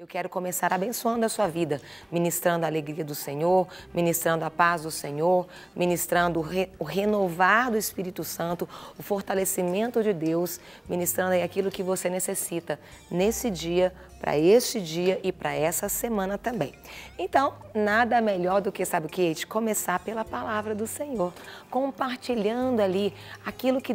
Eu quero começar abençoando a sua vida, ministrando a alegria do Senhor, ministrando a paz do Senhor, ministrando o, re, o renovar do Espírito Santo, o fortalecimento de Deus, ministrando aquilo que você necessita nesse dia, para este dia e para essa semana também. Então, nada melhor do que, sabe o que, Começar pela palavra do Senhor, compartilhando ali aquilo que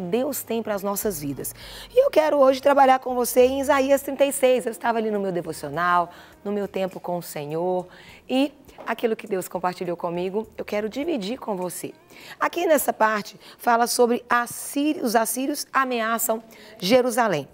Deus tem para as nossas vidas. E eu quero hoje trabalhar com você em Isaías 36. Eu estava ali no meu devocional no meu tempo com o Senhor e aquilo que Deus compartilhou comigo, eu quero dividir com você. Aqui nessa parte fala sobre assírios, os assírios ameaçam Jerusalém.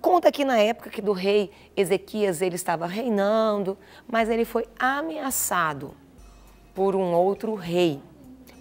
Conta que na época que do rei Ezequias ele estava reinando, mas ele foi ameaçado por um outro rei,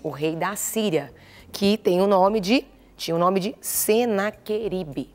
o rei da Síria, que tem o nome de tinha o nome de Senaqueribe.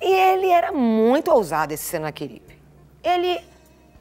E ele era muito ousado esse Senaqueribe ele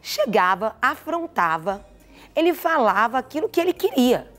chegava, afrontava, ele falava aquilo que ele queria.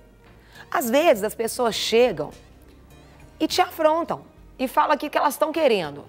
Às vezes as pessoas chegam e te afrontam e falam aquilo que elas estão querendo.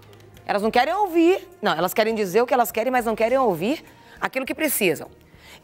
Elas não querem ouvir, não, elas querem dizer o que elas querem, mas não querem ouvir aquilo que precisam.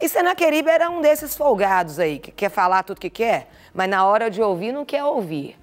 E Senaqueribe era um desses folgados aí, que quer falar tudo que quer, mas na hora de ouvir não quer ouvir.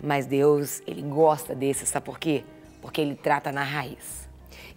Mas Deus, ele gosta desse, sabe por quê? Porque ele trata na raiz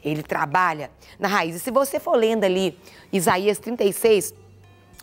ele trabalha na raiz. E se você for lendo ali Isaías 36,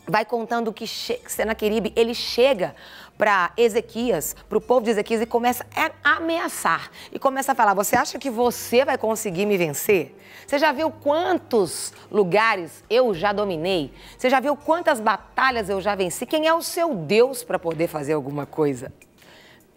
vai contando que Senaqueribe, ele chega para Ezequias, para o povo de Ezequias e começa a ameaçar. E começa a falar, você acha que você vai conseguir me vencer? Você já viu quantos lugares eu já dominei? Você já viu quantas batalhas eu já venci? Quem é o seu Deus para poder fazer alguma coisa?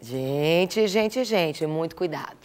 Gente, gente, gente, muito cuidado.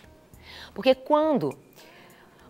Porque quando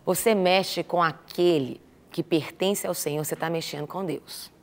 você mexe com aquele que pertence ao Senhor, você está mexendo com Deus.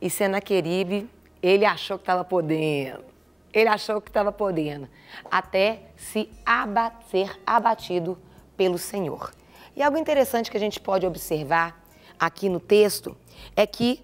E Senaqueribe, ele achou que estava podendo. Ele achou que estava podendo. Até se abater, abatido pelo Senhor. E algo interessante que a gente pode observar aqui no texto é que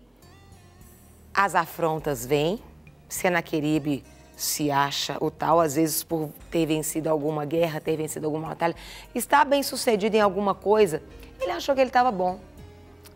as afrontas vêm, Senaqueribe se acha o tal, às vezes por ter vencido alguma guerra, ter vencido alguma batalha, está bem sucedido em alguma coisa, ele achou que ele estava bom.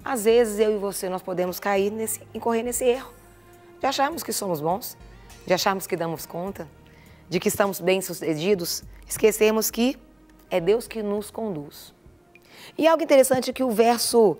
Às vezes eu e você nós podemos cair nesse, incorrer nesse erro de acharmos que somos bons, de acharmos que damos conta, de que estamos bem sucedidos, esquecemos que é Deus que nos conduz. E algo interessante é que o verso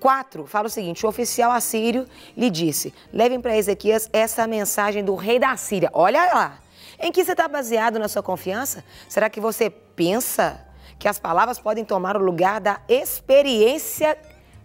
4 fala o seguinte: o oficial assírio lhe disse: levem para Ezequias essa mensagem do rei da Síria. Olha lá. Em que você está baseado na sua confiança? Será que você pensa que as palavras podem tomar o lugar da experiência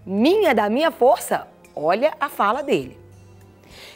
minha, da minha força? Olha a fala dele.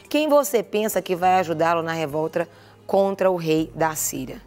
Quem você pensa que vai ajudá-lo na revolta contra o rei da Síria?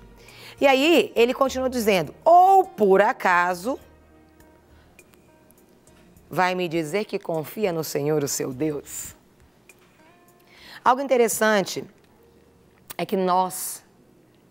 E aí ele continua dizendo: ou por acaso vai me dizer que confia no Senhor, o seu Deus? Algo interessante é que nós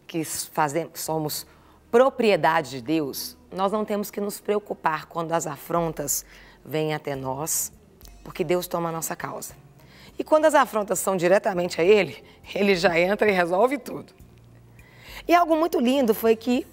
que fazemos, somos propriedade de Deus, nós não temos que nos preocupar quando as afrontas vêm até nós, porque Deus toma a nossa causa. E quando as afrontas são diretamente a Ele, Ele já entra e resolve tudo. E algo muito lindo foi que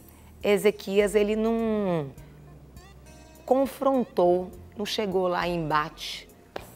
Ezequias, ele não confrontou não chegou lá em embate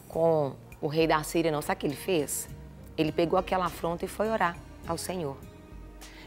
com o rei da Síria, não. Sabe o que ele fez? Ele pegou aquela afronta e foi orar ao Senhor.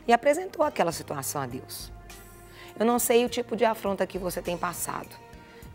E apresentou aquela situação a Deus. Eu não sei o tipo de afronta que você tem passado.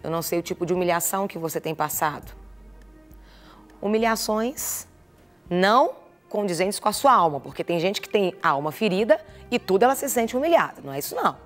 Eu não sei o tipo de humilhação que você tem passado. Humilhações não condizentes com a sua alma, porque tem gente que tem a alma ferida e tudo ela se sente humilhada. Não é isso, não.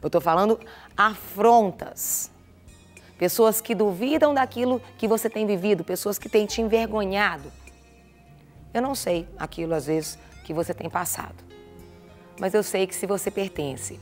Eu estou falando afrontas pessoas que duvidam daquilo que você tem vivido, pessoas que têm te envergonhado. Eu não sei aquilo às vezes que você tem passado, mas eu sei que se você pertence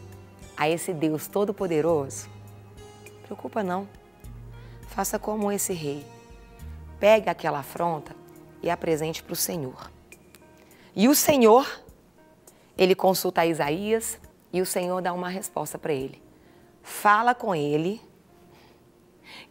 a esse Deus Todo-Poderoso, preocupa não. Faça como esse rei. Pegue aquela afronta e apresente para o Senhor. E o Senhor, ele consulta Isaías e o Senhor dá uma resposta para ele. Fala com ele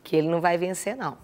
que ele não vai vencer, não.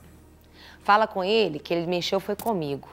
Fala com ele que ele mexeu foi comigo.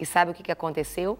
E sabe o que, que aconteceu?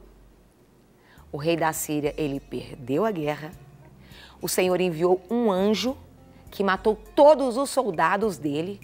O rei da Síria, ele perdeu a guerra. O Senhor enviou um anjo que matou todos os soldados dele.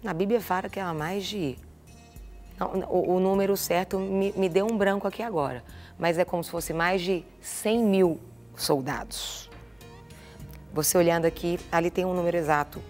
Na Bíblia fala que era mais de. Não, o, o, número certo me, me deu um branco aqui agora, mas é como se fosse mais de 100 mil soldados. Você olhando aqui, ali tem um número exato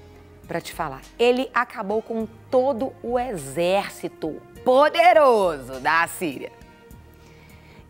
para te falar. Ele acabou com todo o exército poderoso da Síria.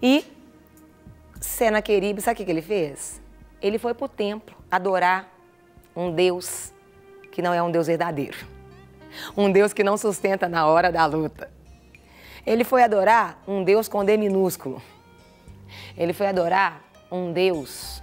E Senaqueribe, sabe o que ele fez? Ele foi para o templo adorar um Deus que não é um Deus verdadeiro. Um Deus que não sustenta na hora da luta. Ele foi adorar um Deus com D minúsculo. Ele foi adorar um Deus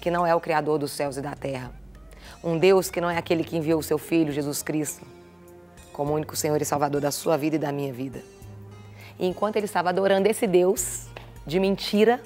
que não é o Criador dos céus e da terra. Um Deus que não é aquele que enviou o seu Filho, Jesus Cristo, como único Senhor e Salvador da sua vida e da minha vida. E enquanto ele estava adorando esse Deus de mentira,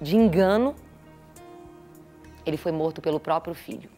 de engano, ele foi morto pelo próprio filho.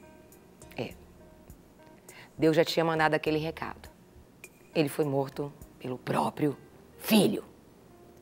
Deus já tinha mandado aquele recado. Ele foi morto pelo próprio filho.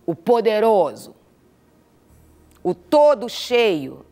O poderoso, o todo cheio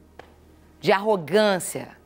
de arrogância,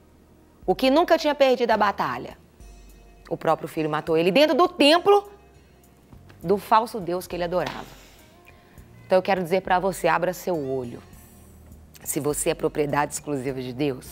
o que nunca tinha perdido a batalha. O próprio filho matou ele dentro do templo do falso Deus que ele adorava. Então eu quero dizer para você, abra seu olho. Se você é propriedade exclusiva de Deus,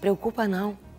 preocupa não.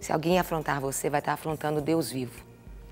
Se alguém afrontar você, vai estar afrontando Deus vivo.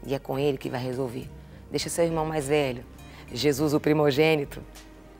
E é com ele que vai resolver. Deixa seu irmão mais velho, Jesus o primogênito,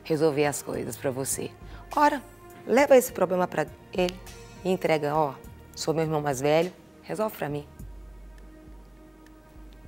resolver as coisas para você. Ora, leva esse problema para ele e entrega, ó, Sou meu irmão mais velho, resolve para mim.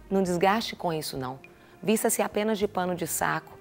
Não desgaste com isso, não. Vista-se apenas de pano de saco.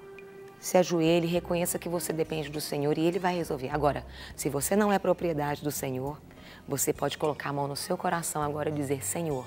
Se ajoelhe, reconheça que você depende do Senhor e Ele vai resolver. Agora, se você não é propriedade do Senhor, você pode colocar a mão no seu coração agora e dizer: Senhor,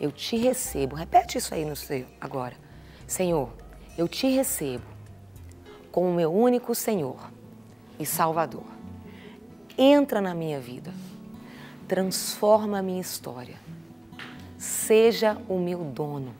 eu te recebo. Repete isso aí no seu agora. Senhor, eu te recebo como meu único Senhor e Salvador. Entra na minha vida transforma a minha história. Seja o meu dono.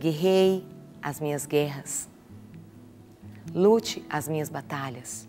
Guerrei as minhas guerras. Lute as minhas batalhas.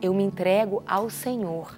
Eu me entrego ao Senhor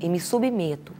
e me submeto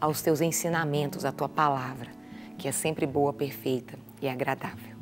aos teus ensinamentos, à tua palavra, que é sempre boa, perfeita e agradável.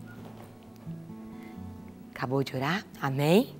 Acabou de orar? Amém?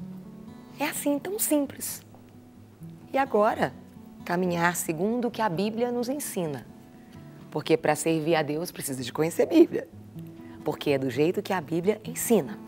É assim tão simples. E agora, caminhar segundo o que a Bíblia nos ensina. Porque para servir a Deus precisa de conhecer a Bíblia. Porque é do jeito que a Bíblia ensina.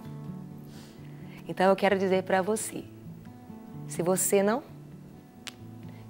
Então eu quero dizer para você: se você não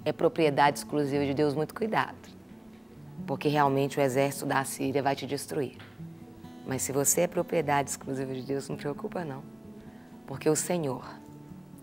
é propriedade exclusiva de Deus, muito cuidado. Porque realmente o exército da Síria vai te destruir. Mas se você é propriedade exclusiva de Deus, não preocupa não. Porque o Senhor,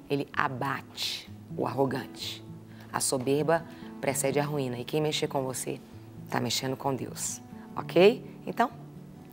ele abate o arrogante. A soberba precede a ruína e quem mexer com você está mexendo com Deus, ok? Então,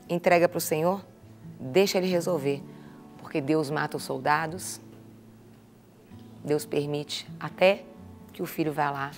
entrega para o Senhor, deixa Ele resolver, porque Deus mata os soldados, Deus permite até que o filho vá lá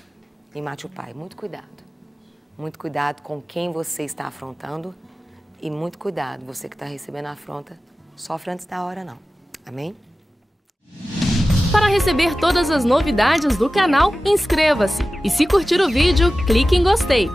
e mate o pai. Muito cuidado. Muito cuidado com quem você está afrontando e muito cuidado, você que está recebendo a afronta, sofre antes da hora não. Amém? Para receber todas as novidades do canal, inscreva-se e se curtir o vídeo, clique em gostei.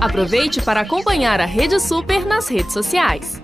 Aproveite para acompanhar a Rede Super nas redes sociais.